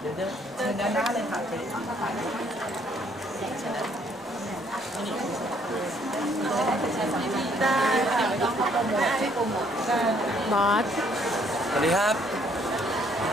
เดี๋ยวเดินเชิญด้านหน้าเลยค่ะไปถ่ายรูปเชิญด้านนี่นี่ได้เดี๋ยวต้องเข้าโปรโมทให้โปรโมทบอสสวัสดีครับ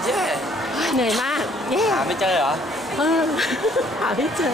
เย้เหนื่อยมาก เย้หาไม่เจอเหรอ เออ หาไม่เจอ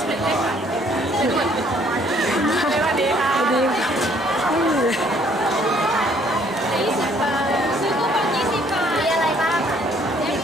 สวัสดีค่ะ สวัสดีค่ะอืม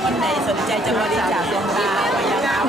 คนไหนสนใจจะบริจาคดวงตาวัยน้ำ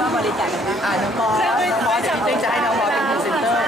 ว่าบริจาคกันนะอ่าน้องบอสน้องบอสจะจริงจะให้น้องบอสเป็นพรีเซนเตอร์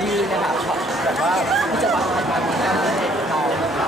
ดีนะครับแบบว่าที่จะวัดไขมันมันกันให้น้องนะคะ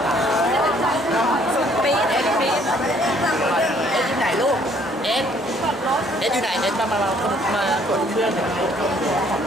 น้องสุดปี๊ดเอ็ดปี๊ดเอ็ดอยู่ไหนลูกเอ็ดเอ็ดอยู่ ไหนเอ็ดมามามามากดเครื่องหน่อยลูกเครื่องของ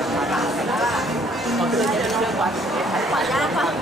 ของเครื่องนี้เป็นเครื่องวัดไขมัน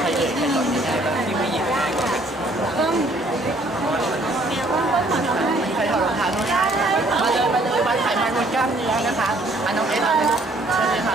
ใครเอ่ยใครสนใจบ้างที่ไม่หยิบง่ายกว่าใครถอรองเท้าไม่ได้มาเลยมาเลยวัดไขมันบนกล้ามเนื้อนะคะอะน้องเอ็ดเอาเลยลูกเชิญเลยค่ะ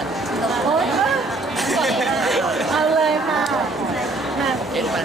เอาเลยค่ะเอ็ดมา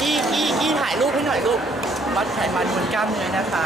กี้กี้กี้ถ่ายรูปให้หน่อยลูก วัดไขมันบนกล้ามเนื้อนะคะ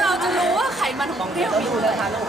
เราจะรู้ว่าไขมันของเปรี้ยวแล้วดูนะคะลูก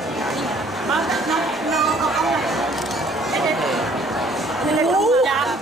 มาน้องน้องเอาเอาเอ็ดเอ็ดนี่เลยลูกยักษ์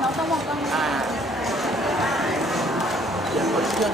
น้องต้องมองต้องอ่าเดี๋ยวกดเครื่อง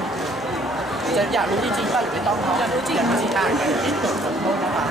จะอยากรู้จริงๆป่ะหรือไม่ต้องเนาะอยากรู้จริงอยากรู้จริงอะเอ็ดกดขอโทษนะคะ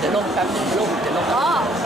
เดี๋ยวลงแป๊บนึงลูกเดี๋ยวลงแป๊บนึงอ่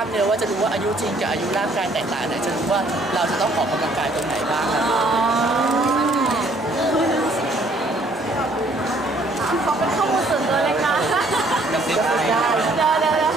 ามเนื้อว่าจะรู้ว่าอายุจริงกับอายุร่างกายแตกต่างไหนจะรู้ว่าเราจะต้องออกกำลังกายตรงไหนบ้างขาเป็นข้อมูลส่วนตัวเล็กนะกระซิบก็ฝึกได้เดี๋ยวเดี๋ยว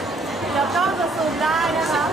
เดี๋ยวกล้องจะซูมได้นะคะ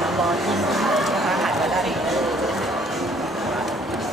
น้องบอลยิ้มนะคะหันมาได้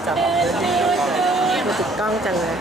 จับมือดีมาติดกล้องจังเลย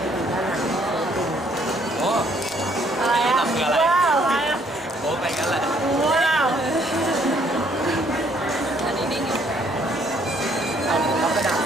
อะไรอะทำอะไรว้าวอะไรอะโอ้ไปกันแหละว้าวเอาเอากระดาษ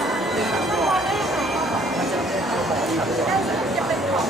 มันจะเป็นตัวบอก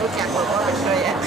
รู้จักบอกว่าเป็นเคยแอบ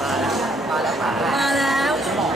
มาแล้วมาแล้วมาแล้วมาแล้วบอก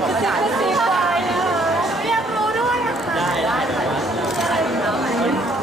บอกกระดาษ สีไฟนะคะอยากรู้ด้วยอะค่ะ ได้ได้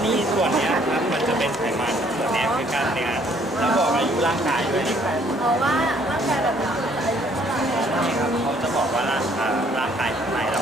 นี่ ส่วนเนี้ยครับมันจะเป็นไขมันส่วนเนี้ยคือกล้ามเนื้อแล้วบอกอายุร่างกายด้วยนี่เพราะว่าร่างกายแบบนี้จะอายุเท่าไหร่อะครับเขาจะบอกว่าร่างอ่าร่างกายข้างในเรา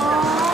อ๋อ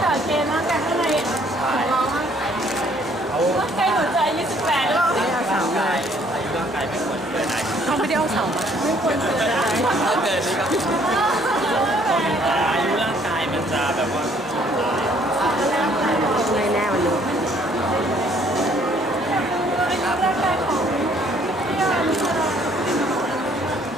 แต่เกณฑ์ร่างกายข้างในของน้องอะเขาร่างกายหนูจะอายุ18หรือเปล่าร่างกายอายุร่างกายไม่ควรเกินไหน เขาไม่ได้เอาเสามา ไม่ควรเกินนะถ้า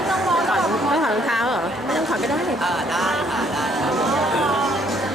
ไม่ถอดรองเท้าเหรอ ไม่ต้องถอดก็ได้ อ่าได้ค่ะได้ค่ะ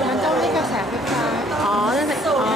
มันต้องให้กระแสไฟฟ้าอ๋อนั่นแหละอ๋อ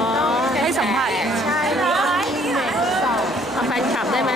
ให้สัมผัสใช่เอาแฟนคลับได้ไหม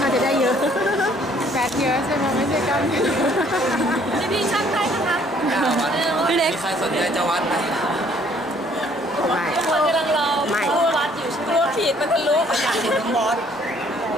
อาจจะได้เยอะแฟตเยอะใช่ไหมไม่ใช่กล้ามเนื้อพี่พี่ช่างให้นะคะพี่เล็กมีใครสนใจจะวัดไหมไม่คนกำลังรอไม่ผู้วัดอยู่ใช่ไหมกลัวขีดมันทะลุอยากเห็นน้องบอส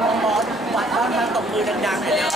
น้องบอสวัดบ้างนะตบมือดังๆเลยนะ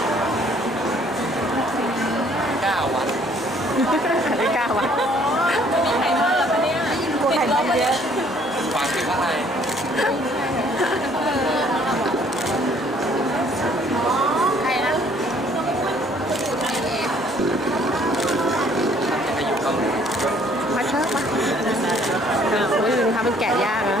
ันแกะยากนะ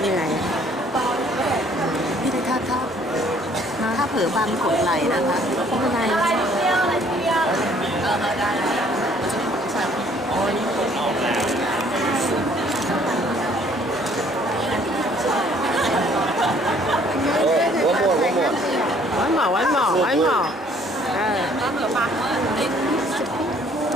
เหนื่อยพี่ได้ค่าข้าวถ้าเผลอบางกดไหลนะคะ